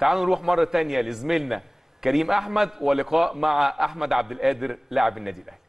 تعالوا نروح مرة تانية لزميلنا كريم أحمد ولقاء مع أحمد عبد القادر لاعب النادي الأهلي.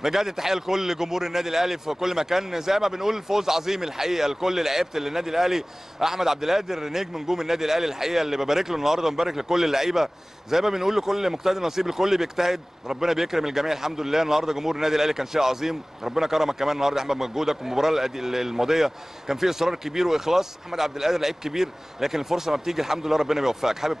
بجد تحية لكل جمهور النادي الأهلي في كل مكان. زي ما بنقول فوز عظيم الحقيقة لكل لعيبة النادي الأهلي. أحمد عبد القادر نجم نجوم النادي الأهلي الحقيقة اللي ببارك له النهارده ومبارك لكل اللعيبة. زي ما بنقول لكل مجتهد نصيب الكل بيجتهد. ربنا بيكرم الجميع الحمد لله. النهارده جمهور النادي الأهلي كان شيء عظيم. ربنا كرمك كمان النهارده يا أحمد مجهودك والمباراه الأدي- الماضية. كان في إصرار كبير وإخلاص. أحمد عبد القادر لعيب كبير لكن الفرصة ما بتيجي. الحمد لله ربنا بيوفقك. حابب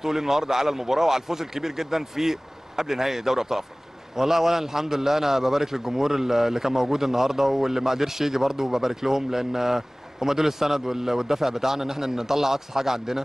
تقول إيه النهارده على المباراة وعلى الفوز الكبير جدا في قبل نهائي دوري أبطال أفريقيا؟ والله اولا الحمد لله أنا ببارك للجمهور اللي كان موجود النهارده واللي ما قدرش يجي برضه ببارك لهم لأن هم دول السند وال- والدافع بتاعنا إن إحنا نطلع أقصى حاجة عندنا.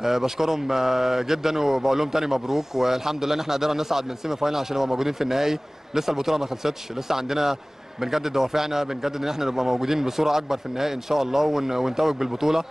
أه، بشكرهم أه، جدا وبقول لهم تاني مبروك. والحمد لله إن إحنا قدرنا نصعد من semi final عشان نبقى موجودين في النهائي. لسه البطولة ما خلصتش لسه عندنا بنجدد دوافعنا بنجدد إن إحنا نبقى موجودين بصورة أكبر في النهائي إن شاء الله ون- ونتوج بالبطولة.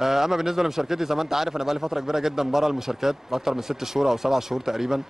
أه، أما بالنسبة لمشاركتي زي ما أنت عارف أنا بقالي فترة كبيرة جدا بره المشاركات أكتر من ست شهور أو سبع شهور تقريبا.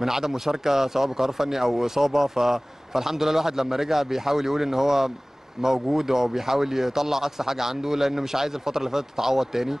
من عدم مشاركة سواء بقرار فني أو إصابة ف... فالحمد لله الواحد لما رجع بيحاول يقول إن هو موجود أو بيحاول يطلع أقصى حاجة عنده لأنه مش عايز الفترة اللي فاتت تتعوض تاني.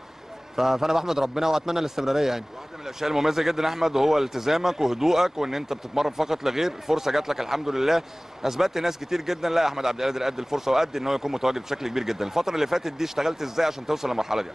فأنا بحمد ربنا وأتمنى الاستمرارية يعني. واحدة من الأشياء المميزة جدا أحمد هو التزامك وهدوءك وإن أنت بتتمرن فقط لا غير. الفرصة جات لك الحمد لله. أثبتت ناس كتير جدا. لا أحمد عبد القادر قد الفرصة وقد إن هو يكون متواجد بشكل كبير جدا. الفترة اللي فاتت دي اشتغلت إزاي عشان توصل للمرحلة دي؟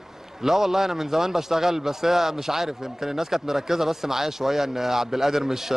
لا والله أنا من زمان بشتغل بس هي مش عارف يمكن الناس كانت مركزة بس معايا شوية إن عبد القادر مش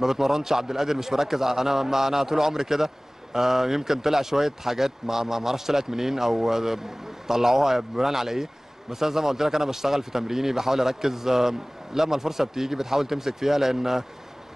ما بتمرنش عبد القادر مش مركز. أنا ما أنا طول عمري كده. آه، يمكن طلع شوية حاجات ما ما أعرفش طلعت منين أو طلعوها بناء على إيه. بس أنا زي ما قلت لك أنا بشتغل في تمريني بحاول أركز. آه، لما الفرصة بتيجي بتحاول تمسك فيها لأن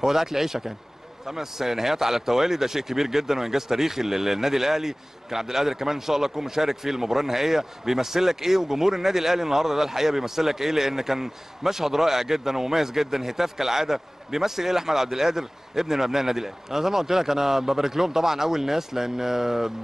هو ده أكل عيشك يعني. خمس نهايات على التوالي. ده شيء كبير جدا وإنجاز تاريخي لل- للنادي الأهلي. كان عبد القادر كمان إن شاء الله يكون مشارك في المباراة النهائية. بيمثل لك إيه؟ وجمهور النادي الأهلي النهارده ده الحقيقة بيمثل لك إيه؟ لأن كان مشهد رائع جدا ومميز جدا. هتاف كالعادة. بيمثل إيه لأحمد عبد القادر ابن ابناء النادي الأهلي؟ أنا زي ما قلت لك أنا ببارك لهم طبعا أول ناس لأن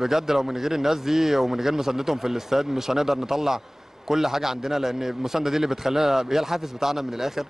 بجد لو من غير الناس دي ومن غير مساندتهم في الاستاد مش هنقدر نطلع كل حاجة عندنا. لأن المساندة دي اللي بتخلينا هي الحافز بتاعنا من الآخر.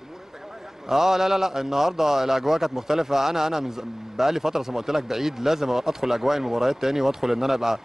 آه لا لا لا النهارده الأجواء كانت مختلفة. أنا أنا من ز- بقالي فترة زي ما قلت لك بعيد لازم أدخل أجواء المباريات تاني وأدخل إن أنا ابقى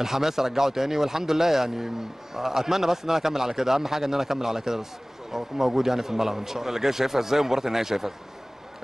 الحماس أرجعه تاني. والحمد لله يعني أتمنى بس إن أنا أكمل على كده. أهم حاجة إن أنا أكمل على كده بس. أكون موجود يعني في الملعب إن شاء الله. اللي جاية شايفها إزاي؟ ومباراه النهائي شايفها؟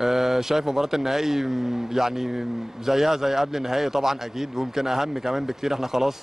آه، شايف مباراة النهائي يعني زيها زي قبل النهائي طبعا أكيد. ويمكن أهم كمان بكتير. إحنا خلاص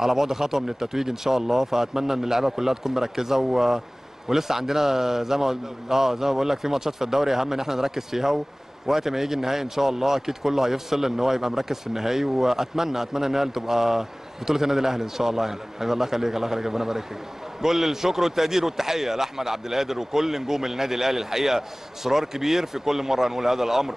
على بعد خطوة من التتويج إن شاء الله. فأتمنى إن اللعيبة كلها تكون مركزة و... ولسه عندنا زي ما آه زي ما بقول لك في ماتشات في الدوري أهم إن إحنا نركز فيها. وقت ما يجي النهائي إن شاء الله أكيد كله هيفصل إن هو يبقى مركز في النهائي وأتمنى أتمنى إن هي تبقى بطولة النادي الأهلي إن شاء الله يعني. حبيبي الله يخليك الله يخليك ربنا يبارك فيك. كل الشكر والتقدير والتحية لأحمد عبد القادر وكل نجوم النادي الأهلي. الحقيقة إصرار كبير في كل مرة نقول هذا الأمر.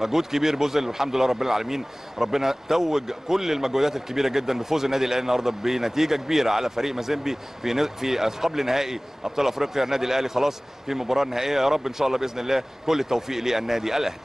مجهود كبير بذل والحمد لله رب العالمين. ربنا توج كل المجهودات الكبيرة جدا بفوز النادي الأهلي النهارده بنتيجة كبيرة على فريق مازيمبي في في قبل نهائي أبطال أفريقيا. النادي الأهلي خلاص في المباراه النهائيه يا رب إن شاء الله بإذن الله كل التوفيق للنادي الأهلي.